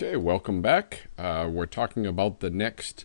Okay, welcome back. Uh, we're talking about the next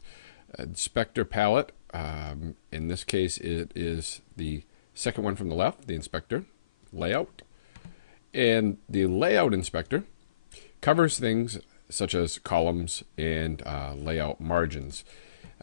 inspector palette. Um, in this case, it is the second one from the left, the inspector layout. And the layout inspector covers things such as columns and uh, layout margins.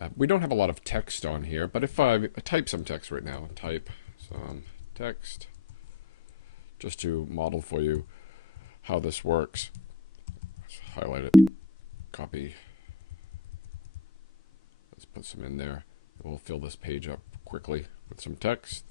Uh, we don't have a lot of text on here, but if I type some text right now, type some text just to model for you how this works highlight it, copy. Let's put some in there. We'll fill this page up quickly with some text.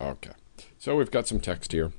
Okay, so we've got some text here,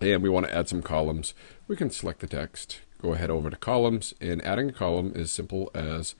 and we want to add some columns. We can select the text, go ahead over to columns, and adding a column is simple as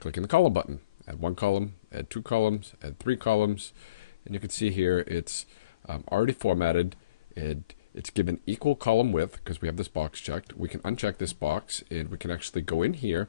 clicking the column button. Add one column, add two columns, add three columns, and you can see here it's um, already formatted. It it's given equal column width because we have this box checked. We can uncheck this box and we can actually go in here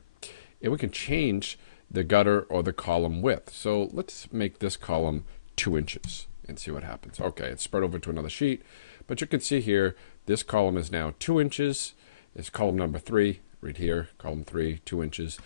and we can change the gutter or the column width. So let's make this column two inches and see what happens. Okay, it's spread over to another sheet, but you can see here, this column is now two inches. It's column number three, right here, column three, two inches.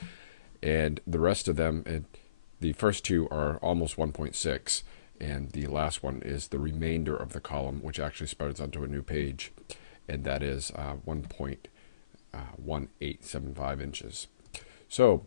And the rest of them, and the first two are almost 1.6 and the last one is the remainder of the column, which actually spreads onto a new page, and that is uh, 1.1875 uh, inches. So,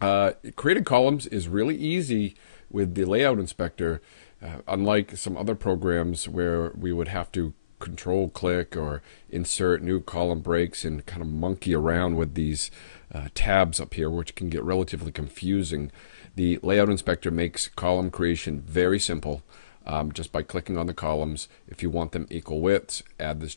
uh, creating columns is really easy with the layout inspector, uh, unlike some other programs where we would have to control click or insert new column breaks and kind of monkey around with these uh, tabs up here, which can get relatively confusing. The layout inspector makes column creation very simple um, just by clicking on the columns. If you want them equal widths, add this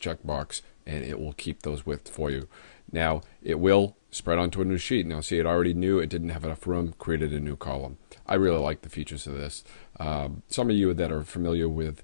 checkbox and it will keep those widths for you. Now, it will spread onto a new sheet. Now, see, it already knew it didn't have enough room, created a new column. I really like the features of this. Um, some of you that are familiar with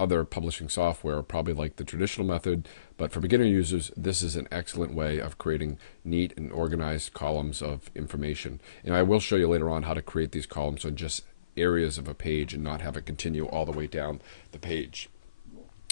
other publishing software probably like the traditional method, but for beginner users, this is an excellent way of creating neat and organized columns of information. And I will show you later on how to create these columns on just areas of a page and not have it continue all the way down the page.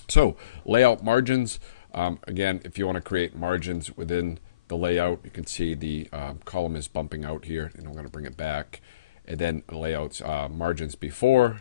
So, layout margins. Um, again, if you want to create margins within the layout, you can see the uh, column is bumping out here, and I'm going to bring it back. And then layouts uh, margins before,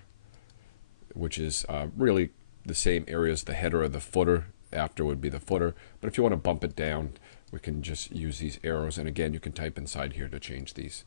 which is uh, really the same area as the header or the footer. After would be the footer. But if you want to bump it down, we can just use these arrows. And again, you can type inside here to change these.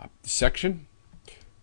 Uh, section.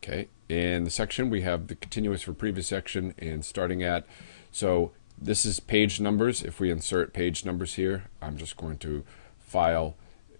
Okay. In the section, we have the continuous for previous section and starting at. So this is page numbers. If we insert page numbers here, I'm just going to file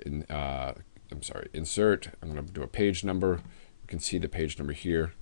in, uh, I'm sorry, insert. I'm going to do a page number. You can see the page number here.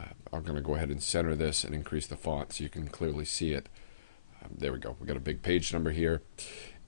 Uh, I'm going to go ahead and center this and increase the font so you can clearly see it. Um, there we go. We got a big page number here.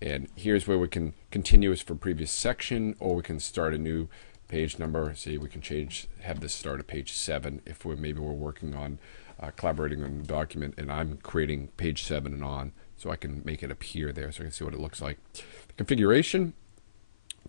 And here's where we can continue as for previous section or we can start a new page number. See, we can change, have this start at page 7 if we're maybe we're working on uh, collaborating on a document and I'm creating page 7 and on so I can make it appear there so I can see what it looks like. The configuration,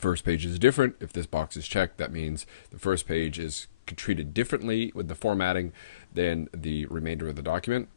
first page is different. If this box is checked, that means the first page is treated differently with the formatting than the remainder of the document.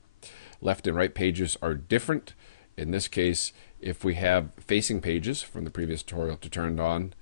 Left and right pages are different. In this case, if we have facing pages from the previous tutorial to turned on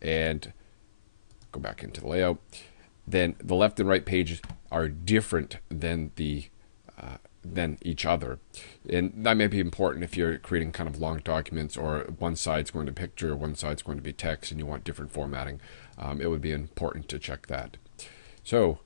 and go back into the layout, then the left and right pages are different than the uh, than each other. And that may be important if you're creating kind of long documents or one side's going to picture, one side's going to be text, and you want different formatting. Um, it would be important to check that. So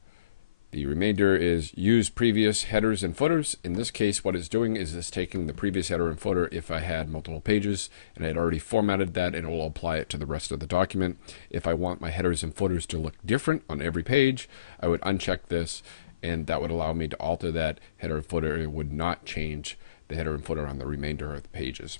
the remainder is use previous headers and footers. In this case, what it's doing is it's taking the previous header and footer if I had multiple pages and I had already formatted that, and it will apply it to the rest of the document. If I want my headers and footers to look different on every page, I would uncheck this and that would allow me to alter that header and footer. It would not change the header and footer on the remainder of the pages.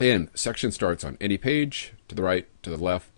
And section starts on any page, to the right, to the left,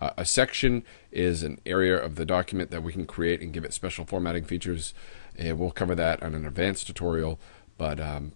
uh, a section is an area of the document that we can create and give it special formatting features. And we'll cover that on an advanced tutorial. But um,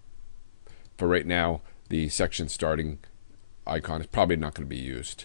for right now, the section starting icon is probably not going to be used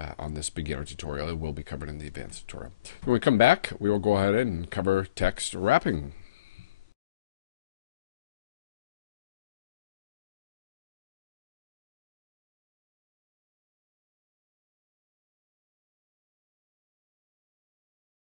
uh, on this beginner tutorial. It will be covered in the advanced tutorial. When we come back, we will go ahead and cover text wrapping.